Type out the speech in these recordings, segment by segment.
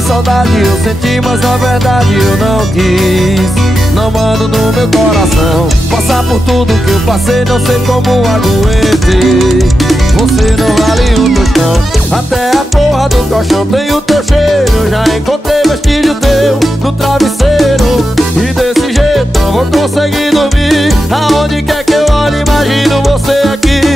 saudade eu senti, mas na verdade eu não quis. Não mando no meu coração Passar por tudo que eu passei, não sei como aguentei Você não vale um tostão Até a porra do colchão. Tem o teu cheiro já encontrei vestígio teu no travesseiro. E desse jeito não vou conseguir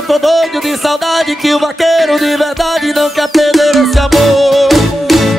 eu tô doido de saudade Que o vaqueiro de verdade não quer perder esse amor.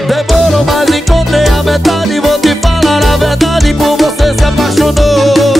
Demorou, mas encontrei a metade Vou te falar a verdade, por você se apaixonou.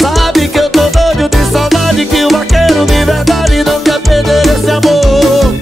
Sabe que eu tô doido de saudade Que o vaqueiro de verdade não quer perder esse amor.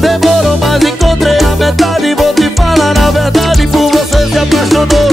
Demorou, mas encontrei a metade Vou te falar a verdade, por você se apaixonou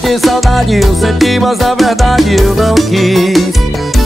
Senti saudade, eu senti, mas na verdade eu não quis.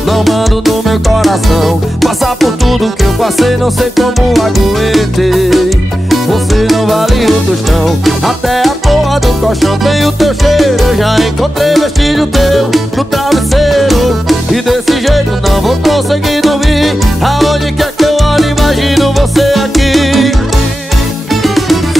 Não mando no meu coração Passar por tudo que eu passei, não sei como aguentei. Você não vale o tostão Até a porra do colchão tem o teu cheiro. Eu já encontrei vestígio teu no travesseiro E desse jeito não vou conseguir dormir. Aonde quer que eu olhe, imagino você aqui.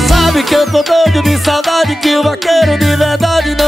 Sabe que eu tô doido de saudade Que o vaqueiro de verdade não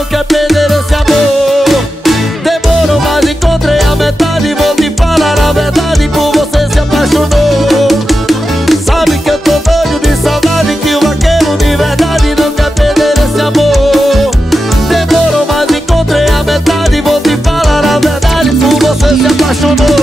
asomó.